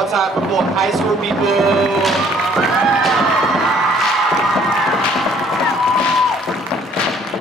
more time for more high school people.